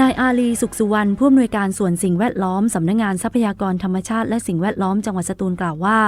นายอาลีสุขสุวรรณผู้อำนวยการส่วนสิ่งแวดล้อมสำนักงงานทรัพยากรธรรมชาติและสิ่งแวดล้อมจังหวัดสตูลกล่าวว่า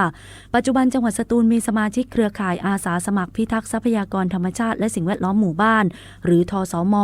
ปัจจุบันจังหวัดสตูลมีสมาชิกเครือข่ายอาสาสมัครพิทักษ์ทรัพยากรธรรมชาติและสิ่งแวดล้อมหมู่บ้าน หรือทอสม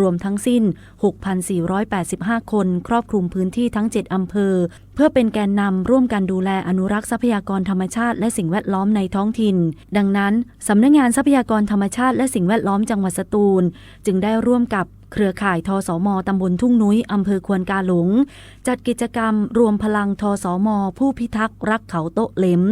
รวมทั้งสิ้น 6,485 คน ครอบคลุมพื้นที่ทั้ง 7 อำเภอ พื่อเป็นแกนนำร่วมกันดูแลอนุรักษ์ทรัพยากรธรรมชาติและสิ่งแวดล้อมในท้องถิ่น ดังนั้นสำนักงงานทรัพยากรธรรมชาติและสิ่งแวดล้อมจังหวัดสตูล จึงได้ร่วมกับเครือข่ายทสมตำบลทุ่งนุ้ยอำเภอควนกาหลง จัดกิจกรรมรวมพลังทสมผู้พิทักษ์รักเขาโต๊ะเล็ม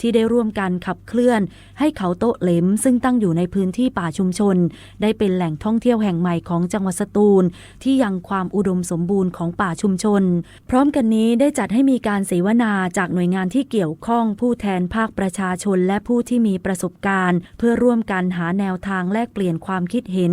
ที่ได้ร่วมกันขับเคลื่อน ให้เขาโต๊ะเหล็มซึ่งตั้งอยู่ในพื้นที่ป่าชุมชน ได้เป็นแหล่งท่องเที่ยวแห่งใหม่ของจังหวัดสตูล ที่ยังความอุดมสมบูรณ์ของป่าชุมชน พร้อมกันนี้ได้จัดให้มีการเสวนาจากหน่วยงานที่เกี่ยวข้องผู้แทนภาคประชาชน และผู้ที่มีประสบการณ์ เพื่อร่วมกันหาแนวทางแลกเปลี่ยนความคิดเห็น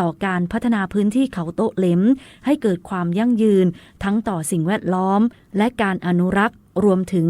ต่อการพัฒนาพื้นที่เขาโต๊ะเหล็มให้เกิดความยั่งยืน ทั้งต่อสิ่งแวดล้อม และการอนุรักษ์ รวมถึง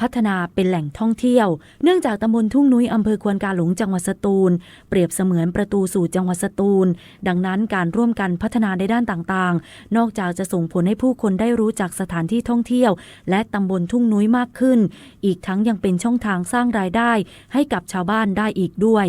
พัฒนาเป็นแหล่งท่องเที่ยว เนื่องจากตำบลทุ่งนุ้ยอำเภอควนกาหลงจังหวัดสตูล เปรียบเสมือนประตูสู่จังหวัดสตูล ดังนั้นการร่วมกันพัฒนาในด้านต่างๆ นอกจากจะส่งผลให้ผู้คนได้รู้จักสถานที่ท่องเที่ยว และตำบลทุ่งนุ้ยมากขึ้น อีกทั้งยังเป็นช่องทางสร้างรายได้ ให้กับชาวบ้านได้อีกด้วย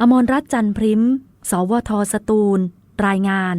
อมรรัตน์จันพริม สวทสตูล รายงาน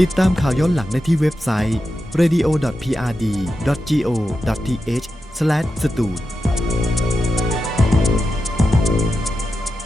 ติดตามข่าวย้อนหลังได้ที่เว็บไซต์ radio.prd.go.th/stud